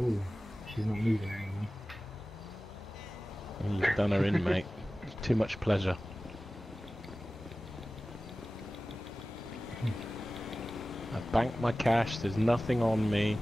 Oh, she's not moving anymore. You've done her in, mate. Too much pleasure. I banked my cash, there's nothing on me.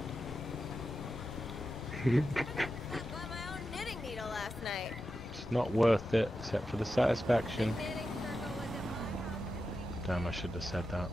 I bought my own knitting needle last night. It's not worth it, except for the satisfaction. Knitting circle was at my house. Damn, I should have said that.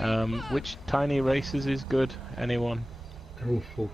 Um, which tiny races is good? Anyone? They're all.